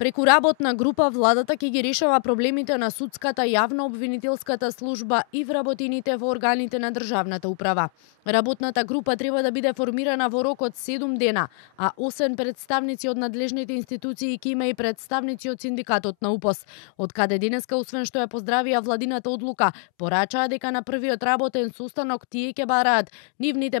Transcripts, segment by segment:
Преку работна група владата ќе ги решава проблемите на судската јавно обвинителската служба и вработените во органите на државната управа. Работната група треба да биде формирана во рок од 7 дена, а освен представници од надлежните институции ќе има и представници од синдикатот на УПОС. Од каде денеска освен што ја поздравија владината одлука, порачаа дека на првиот работен состанок тие ќе бараат нивните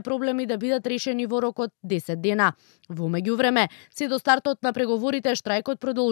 проблеми да бидат решени во рок од 10 дена. Во меѓувреме, се до стартот на преговорите штрајкот продолжува.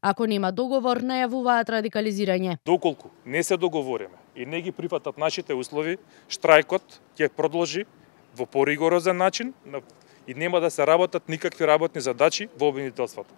Ако нема договор, најавуваат радикализирање. Доколку не се договориме и не ги прифатат нашите услови, штрајкот ќе продолжи во поригорозен начин и нема да се работат никакви работни задачи во обвинителството.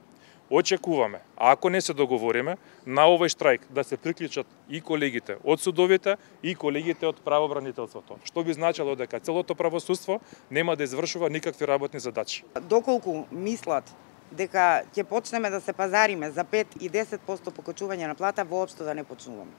Очекуваме, ако не се договориме, на овој штрајк да се приклучат и колегите од судовите и колегите од правобранителството, што би значило дека целото правосудство нема да извршува никакви работни задачи. Доколку мислат дека ќе почнеме да се пазариме за 5 и 10% покачување на плата, воопшто да не почнуваме.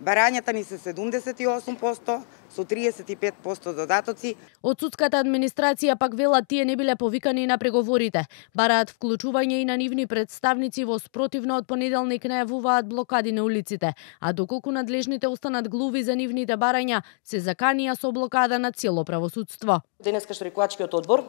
Барањата ни се 78%, со 35% додатоци. Од судската администрација пак велат тие не биле повикани на преговорите. Бараат вклучување и на нивни представници во спротивно од понеделник најавуваат блокади на улиците, а доколку надлежните останат глуви за нивните барања, се заканија со блокада на цело правосудство. Денеска Штрикувачкиот одбор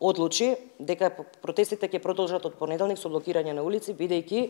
одлучи дека протестите ќе продолжат од понеделник со блокирање на улици, бидејќи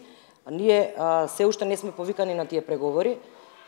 ние а, се уште не сме повикани на тие преговори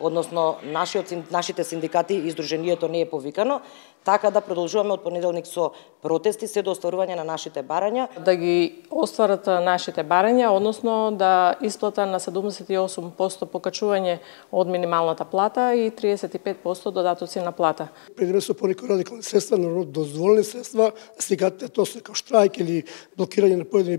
односно нашиот, нашите синдикати и Сдруженијето не е повикано, така да продолжуваме од понеделник со протести се до остварување на нашите барања. Да ги остварат нашите барања, односно да исплата на 78% покачување од минималната плата и 35% додатоци на плата. Предиме со понеко радикални средства, но дозволени средства, синдикатите тоа се како штрајк или блокирање на поедини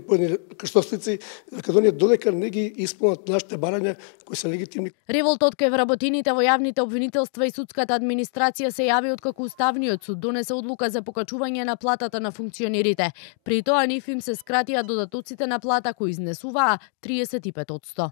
поедини крштостици, дека оние додека не ги исполнат нашите барања кои се легитимни. Револтот кај вработените во јавните обвинителства и судската администрација се јави откако Уставниот суд донесе одлука за покачување на платата на функционерите. При тоа нив им се скратија додатоците на плата кои изнесуваа 35 одсто.